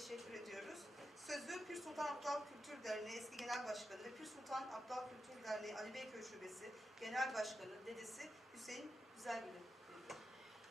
teşekkür ediyoruz. Sözü Pir Sultan Abdal Kültür Derneği eski genel başkanı ve Pir Sultan Abdal Kültür Derneği Ali Beyköy Şubesi genel başkanı dedesi Hüseyin Güzelgül'e.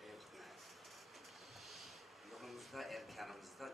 Evet. Yolumuzda, erkanımızda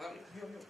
var mı? Yok yok.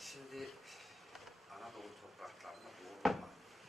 Şimdi Anadolu topraklarına doğrulma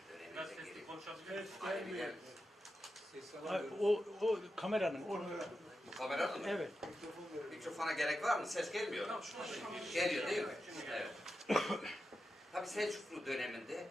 döneminde gelip misiniz? Aleviler, Ses Ha. O, o kameranın. O, bu kamera mı? evet. Mikrofona gerek var mı? Ses gelmiyor. Geliyor değil mi? Evet. Tabii Selçuklu döneminde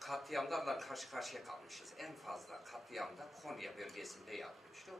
katliamlarla karşı karşıya kalmışız. En fazla katliamda Konya bölgesinde yapılmıştı.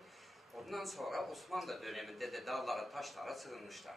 Ondan sonra Osmanlı döneminde de dağlara taşlara sığınmışlar.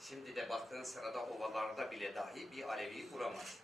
Şimdi de baktığın sırada ovalarda bile dahi bir Alevi bulamaz.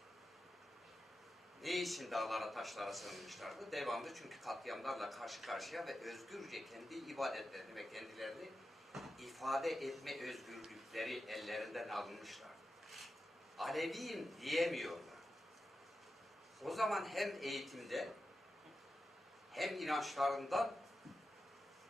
Ne için dağlara taşlara sığınmışlardı? Devamlı çünkü katliamlarla karşı karşıya ve özgürce kendi ibadetlerini ve kendilerini ifade etme özgürlükleri ellerinden alınmışlar. Aleviyim diyemiyorlar. O zaman hem eğitimde hem inançlarından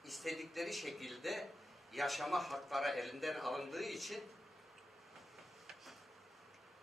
istedikleri şekilde yaşama hakları elinden alındığı için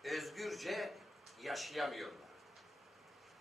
özgürce yaşayamıyorlar.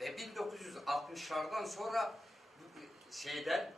Ve 1960'lardan sonra bu şeyden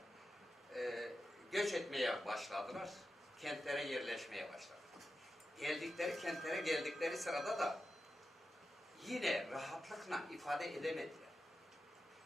e, göç etmeye başladılar. Kentlere yerleşmeye başladılar. Geldikleri kentlere geldikleri sırada da yine rahatlıkla ifade edemediler.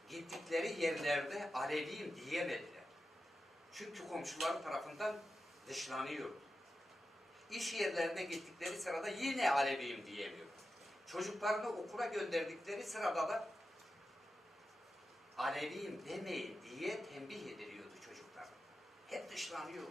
Gittikleri yerlerde Aleviyim diyemediler. Çünkü komşuları tarafından dışlanıyor. İş yerlerine gittikleri sırada yine Aleviyim diyemiyor. Çocuklarını okula gönderdikleri sırada da Aleviyim demeyin diye tembih ediliyordu çocuklar. Hep dışlanıyor.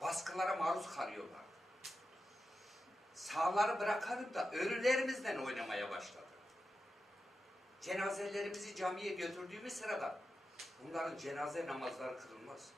Baskılara maruz kalıyorlar. Sağları bırakalım da ölülerimizden oynamaya başladı. Cenazelerimizi camiye götürdüğümüz sırada bunların cenaze namazları kılınmaz.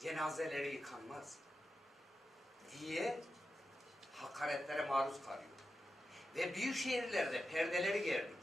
Cenazeleri yıkanmaz. Diye hakaretlere maruz kalıyor. Ve büyük şehirlerde perdeleri gerdik.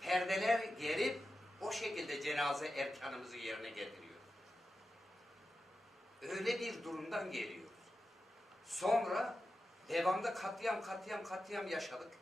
Perdeler gerip o şekilde cenaze erkanımızı yerine getiriyor. Öyle bir durumdan geliyoruz. Sonra devamda katliam katliam katliam yaşadık.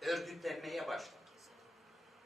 Örgütlenmeye başladık.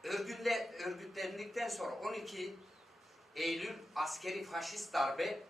Örgütle, örgütlendikten sonra 12 Eylül askeri faşist darbe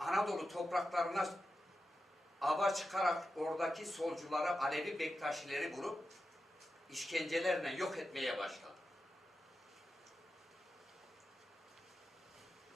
Anadolu topraklarına ava çıkarak oradaki solculara Alevi Bektaşileri vurup işkencelerle yok etmeye başladı.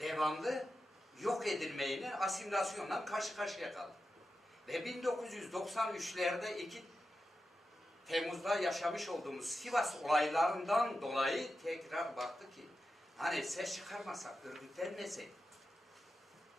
Devamlı yok edilmeyle asimilasyonla karşı karşıya kaldı. Ve 1993'lerde 2 Temmuz'da yaşamış olduğumuz Sivas olaylarından dolayı tekrar baktı ki hani ses çıkarmasak, örgütlenmesek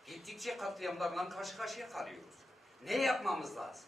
gittikçe katliamlarla karşı karşıya kalıyoruz. Ne yapmamız lazım?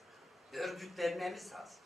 Örgütlenmemiz lazım.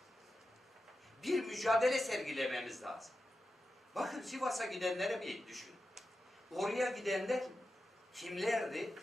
Bir mücadele sergilememiz lazım. Bakın Sivas'a gidenlere bir düşün. Oraya gidenler kimlerdi?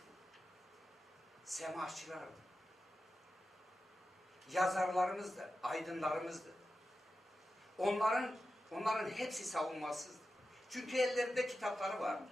Semaççılardı. Yazarlarımızdı, aydınlarımızdı. Onların onların hepsi savunmasızdı. Çünkü ellerinde kitapları vardı.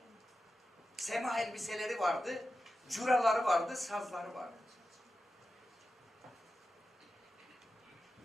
Sema elbiseleri vardı, curaları vardı, sazları vardı.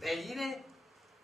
Ve yine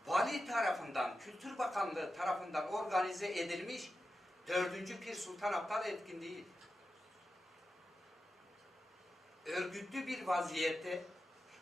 vali tarafından, Kültür Bakanlığı tarafından organize edilmiş dördüncü Pir Sultan Abdal etkinliği. Örgütlü bir vaziyette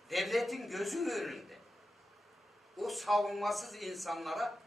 devletin gözü önünde o savunmasız insanlara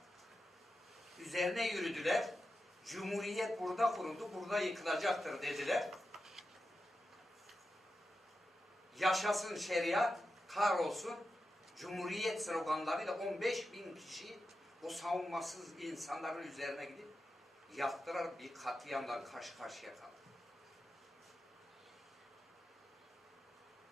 üzerine yürüdüler. Cumhuriyet burada kuruldu, burada yıkılacaktır dediler. Yaşasın şeriat, kahrolsun Cumhuriyet sloganlarıyla 15 bin kişi o savunmasız insanların üzerine gidip yaktırar bir katliamdan karşı karşıya kaldı.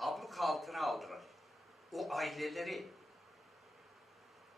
Abluka altına aldılar. O aileleri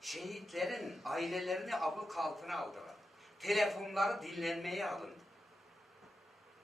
şehitlerin ailelerini abluk altına aldılar. Telefonları dinlenmeye alındı.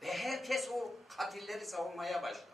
Ve herkes o katilleri savunmaya başladı.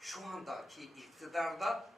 Şu andaki iktidarda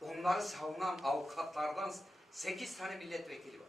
onları savunan avukatlardan 8 tane milletvekili var.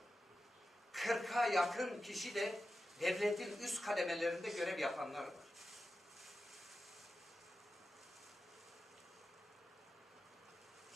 40'a yakın kişi de devletin üst kademelerinde görev yapanlar var.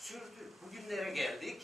Sürdü. Bugünlere geldik.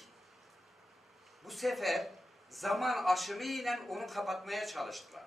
Bu sefer zaman aşımıyla onu kapatmaya çalıştılar.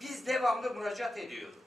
Biz devamlı müracaat ediyorduk.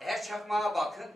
Eğer çakmağa bakın,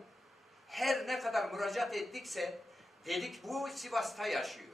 her ne kadar müracaat ettikse dedik bu Sivas'ta yaşıyor.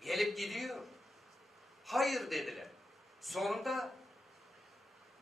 Gelip gidiyor. Hayır dediler. Sonunda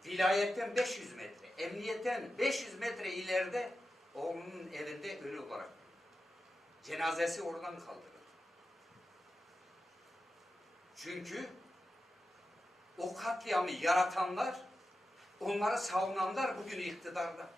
vilayetten 500 metre, emniyetten 500 metre ileride oğlunun elinde ölü olarak. Cenazesi oradan kaldırıldı. Çünkü o katliamı yaratanlar, onları savunanlar bugün iktidarda.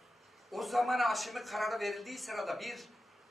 O zaman aşımı kararı verildiği sırada bir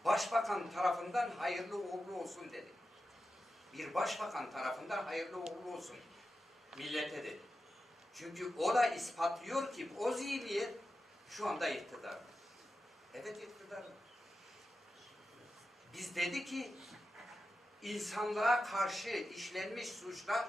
başbakan tarafından hayırlı uğurlu olsun dedi. Bir başbakan tarafından hayırlı uğurlu olsun millete dedi. Çünkü o da ispatlıyor ki o zihniyet şu anda iktidarda. Evet iktidarda. Biz dedi ki insanlığa karşı işlenmiş suçlar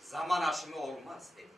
zaman aşımı olmaz dedik.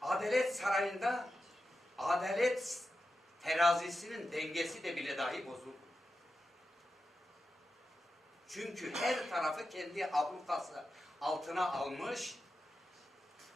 Adalet sarayında adalet terazisinin dengesi de bile dahi bozuldu. Çünkü her tarafı kendi ablukası altına almış,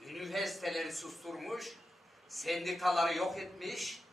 üniversiteleri susturmuş, sendikaları yok etmiş,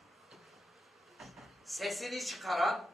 sesini çıkaran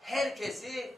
herkesi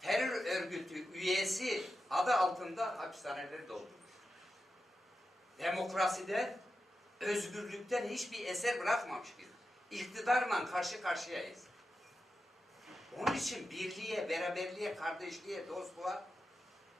terör örgütü üyesi adı altında hapishaneleri doldurmuş. Demokrasiden, özgürlükten hiçbir eser bırakmamış bir iktidarla karşı karşıyayız. Onun için birliğe, beraberliğe, kardeşliğe, dostluğa,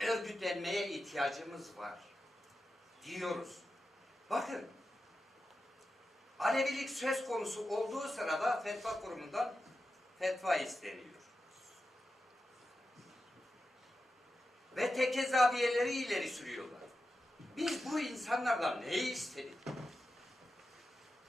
örgütlenmeye ihtiyacımız var. Diyoruz. Bakın, Alevilik söz konusu olduğu sırada fetva kurumundan fetva isteniyor. Ve tekezaviyeleri ileri sürüyorlar. Biz bu insanlardan neyi istedik?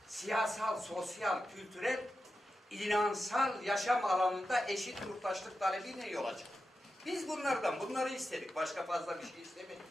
Siyasal, sosyal, kültürel, inansal yaşam alanında eşit muhtaçlık talebiyle yol açtık. Biz bunlardan bunları istedik. Başka fazla bir şey istemedik.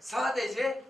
Sadece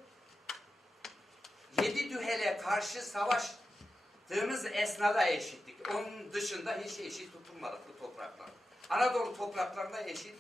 dühele karşı savaştığımız esnada eşitlik. Onun dışında hiç eşit tutulmadık bu topraklar. Anadolu topraklarında eşit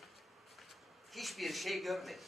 hiçbir şey görmedik.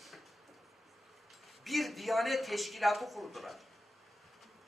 Bir Diyanet Teşkilatı kurdular.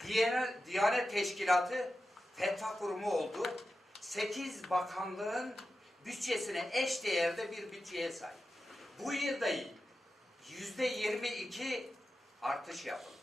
Diyanet, Diyanet Teşkilatı fetva kurumu oldu. Sekiz bakanlığın bütçesine eş değerde bir bütçeye sahip. Bu yılda yüzde yirmi iki artış yapıldı.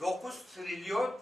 9 trilyon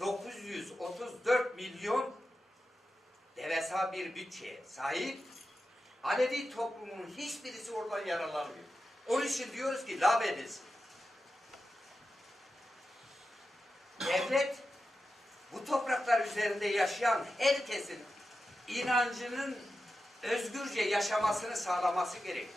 934 milyon devasa bir bütçeye sahip Alevi toplumunun hiçbirisi oradan yararlanmıyor. Onun için diyoruz ki lav edilsin. Devlet bu topraklar üzerinde yaşayan herkesin inancının özgürce yaşamasını sağlaması gerekir.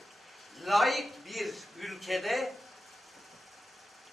Laik bir ülkede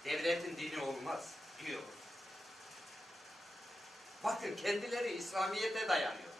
devletin dini olmaz diyor. Bakın kendileri İslamiyet'e dayanıyor.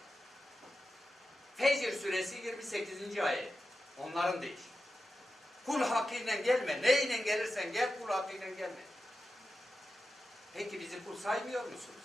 Fecr suresi 28. ayet. Onların değil. Kul hakkıyla gelme. Neyle gelirsen gel kul hakkıyla gelme. Peki bizi kul saymıyor musunuz?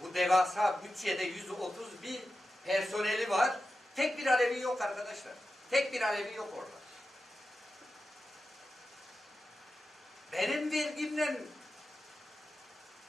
Bu devasa bütçede 130 bin personeli var. Tek bir Alevi yok arkadaşlar. Tek bir Alevi yok orada. Benim vergimle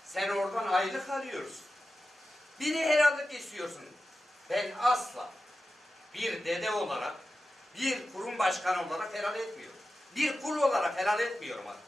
sen oradan aylık alıyorsun. Biri helallik istiyorsun. Ben asla bir dede olarak, bir kurum başkanı olarak helal etmiyorum. Bir kul olarak helal etmiyorum hatta.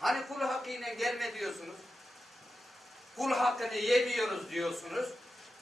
Hani kul hakkıyla gelme diyorsunuz. Kul hakkını yemiyoruz diyorsunuz.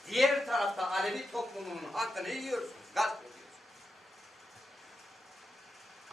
Diğer tarafta Alevi toplumunun hakkını yiyorsunuz. Gasp ediyorsunuz.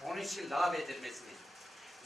Onun için lağv edilmesini.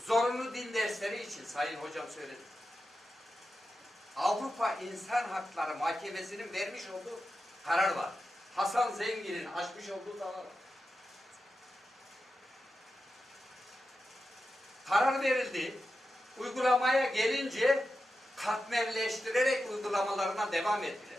Zorunlu din dersleri için Sayın Hocam söyledi. Avrupa İnsan Hakları Mahkemesi'nin vermiş olduğu karar var. Hasan Zengin'in açmış olduğu dava var. Karar verildi. Uygulamaya gelince katmerleştirerek uygulamalarına devam ettiler.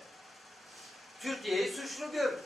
Türkiye'yi suçlu gördü.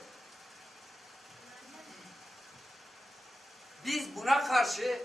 Biz buna karşı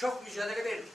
çok mücadele verdik.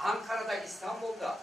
Ankara'da, İstanbul'da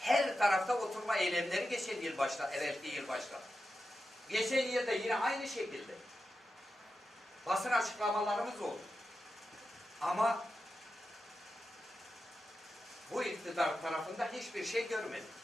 her tarafta oturma eylemleri geçen yıl başta, evvelki yıl başta. Geçen yılda yine aynı şekilde. Basın açıklamalarımız oldu. Ama bu iktidar tarafında hiçbir şey görmedik.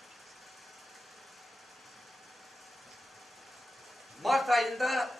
Mart ayında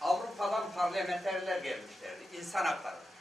Avrupa'dan parlamenterler gelmişlerdi. İnsan hakları.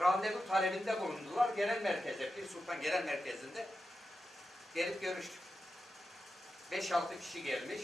Randevu talebinde bulundular. Genel merkeze, Pir Sultan Genel Merkezi'nde gelip görüştük. 5-6 kişi gelmiş.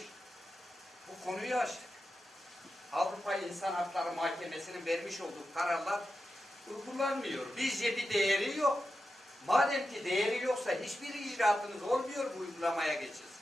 Bu konuyu açtık. Avrupa İnsan Hakları Mahkemesi'nin vermiş olduğu kararlar uygulanmıyor. Bizce bir değeri yok. Madem ki değeri yoksa hiçbir icraatınız olmuyor bu uygulamaya geçeceğiz.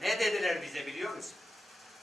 Ne dediler bize biliyor musun?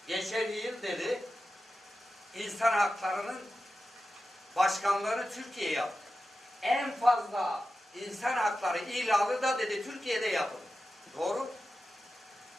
Geçen yıl dedi insan haklarının başkanlığını Türkiye yaptı. En fazla insan hakları ilanı da dedi Türkiye'de yapıldı. Doğru.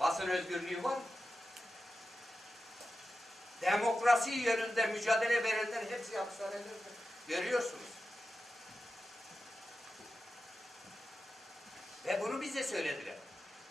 Basın özgürlüğü var? Demokrasi yönünde mücadele verenler hepsi hapishanelerde. Görüyorsunuz. Ve bunu bize söylediler.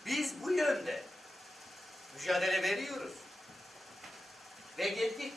Biz bu yönde mücadele veriyoruz. Ve gittik.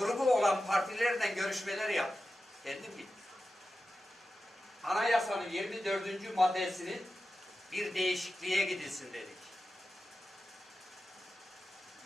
Grubu olan partilerle görüşmeler yaptık. Kendim gittim. Anayasanın 24. maddesinin bir değişikliğe gidilsin dedik.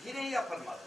Yine yapılmadı.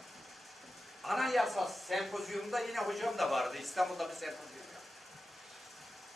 Anayasa sempozyumunda yine hocam da vardı. İstanbul'da bir sempozyum yaptı.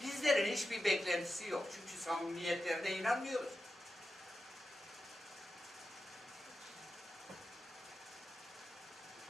Bizlerin hiçbir beklentisi yok. Çünkü samimiyetlerine inanmıyoruz.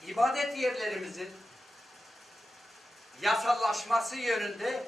İbadet yerlerimizin yasallaşması yönünde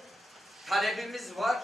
talebimiz var.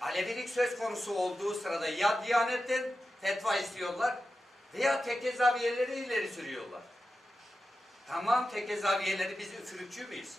Alevilik söz konusu olduğu sırada ya Diyanet'ten fetva istiyorlar veya tekke zaviyeleri ileri sürüyorlar. Tamam tekke zaviyeleri biz üfürükçü müyüz?